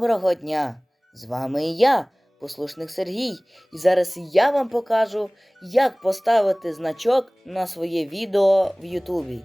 Доброго дня! З вами я, послушник Сергій, і зараз я вам покажу, як поставити значок на своє відео в Ютубі.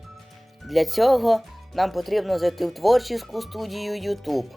Для цього нам потрібно зайти в творчіську студію YouTube.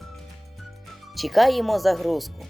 Чекаємо загрузку.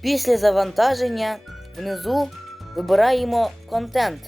Після завантаження внизу вибираємо контент.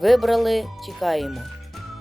Вибрали, чекаємо.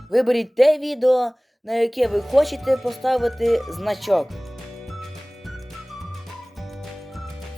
Виберіть те відео, на яке ви хочете поставити значок.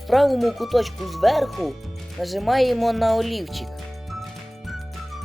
В правому куточку зверху нажимаємо на олівчик.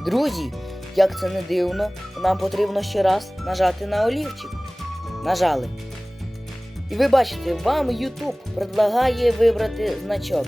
Друзі, як це не дивно, нам потрібно ще раз нажати на олівчик. Нажали. І ви бачите, вам YouTube предлагає вибрати значок.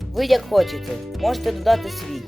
Ви як хочете, можете додати свій.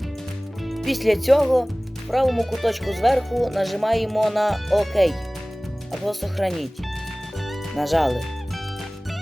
Після цього в правому куточку зверху нажимаємо на ОК або Сохраніть. Нажали.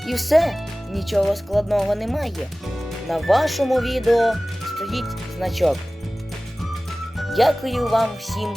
І все, нічого складного немає. На вашому відео стоїть значок. Дякую вам всім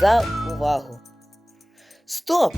за увагу. Стоп!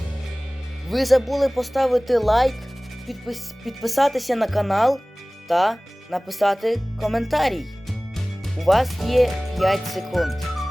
Ви забули поставити лайк, підпис... підписатися на канал та написати коментарій. У вас є 5 секунд.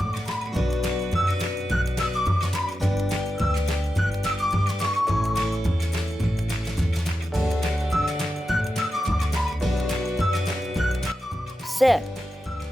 Все.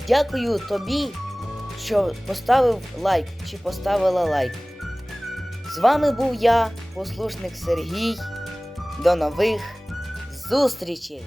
Дякую тобі, що поставив лайк чи поставила лайк. З вами був я, послушник Сергій. До нових зустрічей!